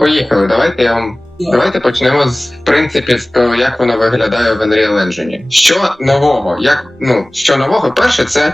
поїхали. Давайте я вам. Давайте почнемо з в принципі з того, як воно виглядає в Unreal Engine. Що нового? Як, ну, що нового? Перше, це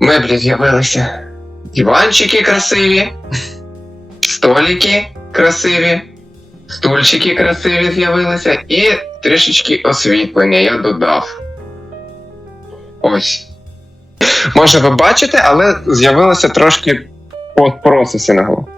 меблі з'явилися. Диванчики красиві, столики красиві, стульчики красиві з'явилися, і трішечки освітлення я додав. Ось. Може, ви бачите, але з'явилося трошки постпроцесінгу.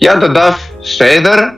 Я додав шейдер,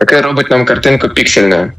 який робить нам картинку піксельною.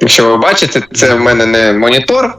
Якщо ви бачите, це в мене не монітор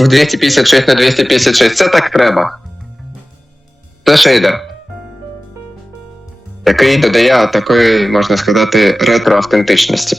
в 256 на 256, це так треба. Це шейдер. Який додає такої, можна сказати, ретро-автентичності.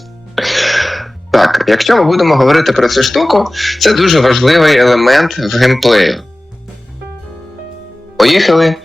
Так, якщо ми будемо говорити про цю штуку, це дуже важливий елемент в геймплею. Поїхали.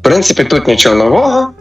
В принципі, тут нічого нового,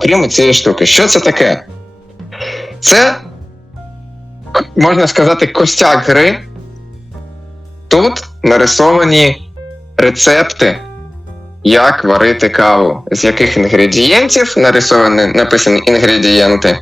окрім цієї штуки. Що це таке? Це, можна сказати, костяк гри. Тут нарисовані рецепти, як варити каву, з яких інгредієнтів нарисовані, написані інгредієнти.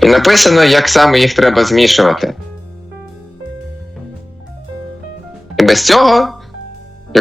І написано, як саме їх треба змішувати. І без цього,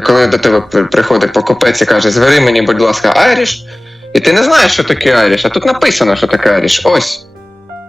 коли до тебе при- приходить покупець і каже, звари мені, будь ласка, айріш, і ти не знаєш, що таке айріш, а тут написано, що таке айріш. Ось.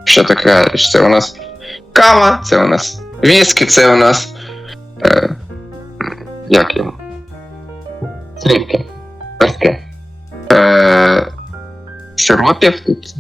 Що таке айріш. Це у нас кава, це у нас віскі, це у нас. Е, як його? Слівки. Ось. Е, сиропів тут.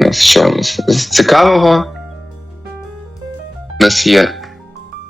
У нас що у нас? З цікавого. У нас є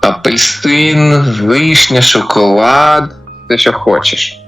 апельсин, вишня, шоколад, все, що хочеш.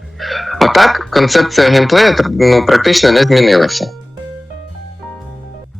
Так, концепція геймплею ну, практично не змінилася.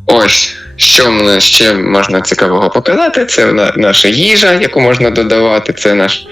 Ось, що ще можна цікавого показати, це наша їжа, яку можна додавати, це наш.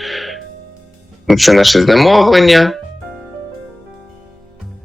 Це наше замовлення.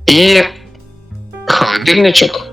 І холодильничок.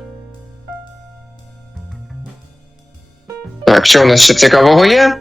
Так, що у нас ще цікавого є?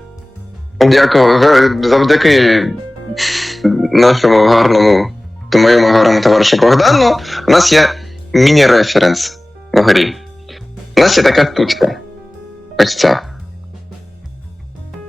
Дякую. Завдяки нашому гарному, та моєму гарному товаришу Богдану, у нас є міні-референс в грі. У нас є така штучка. Ось ця.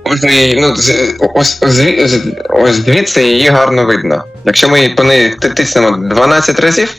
Можна ну, ось, ось, ось, ось звідси її гарно видно. Якщо ми по неї тиснемо 12 разів,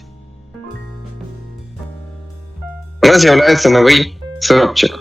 у нас з'являється новий сиропчик.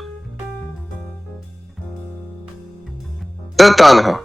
Це танго.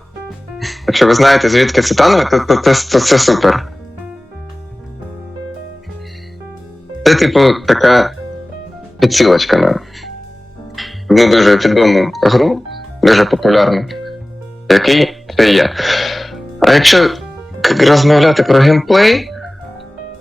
Якщо ви знаєте, звідки це танго, то, то, то, то це супер. Це, типу, така підсілочка на одну дуже відому гру, дуже популярну, який це є. А якщо розмовляти про геймплей,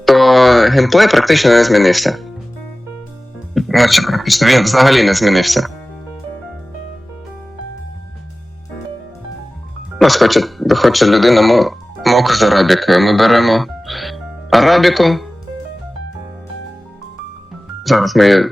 то геймплей практично не змінився. Ну, практично він взагалі не змінився. У нас хоче, хоче людина мо- моку з арабікою. Ми беремо арабіку. Зараз ми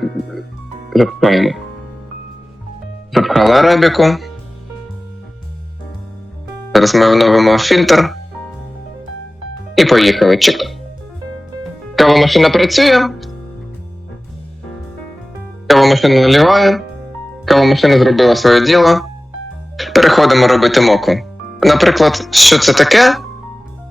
запхаємо. Запхали арабіку. Зараз ми оновимо фільтр. І поїхали. Чик. Кавомашина працює. Кавомашина наливає. Кавомашина зробила своє діло. Переходимо робити моку. Наприклад, що це таке?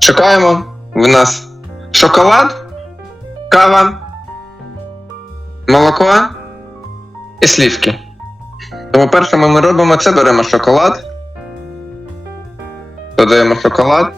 Шукаємо. В нас шоколад, кава, молоко і слівки. Тому перше ми робимо це, беремо шоколад. Додаємо шоколад.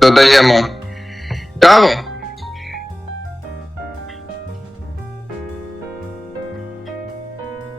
Додаємо каву.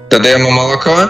Додаємо молоко.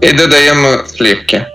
І додаємо слівки.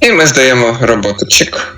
І ми здаємо роботу. Чик.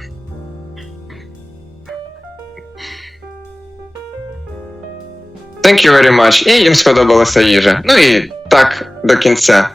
Thank you very much. І їм сподобалася їжа. Ну і так до кінця.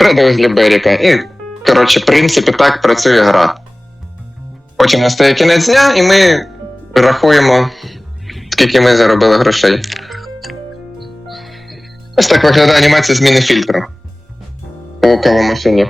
З Беріка. І, коротше, в принципі, так працює гра. Потім настає кінець дня, і ми рахуємо, скільки ми заробили грошей. Ось так виглядає анімація зміни фільтру у кавомашині.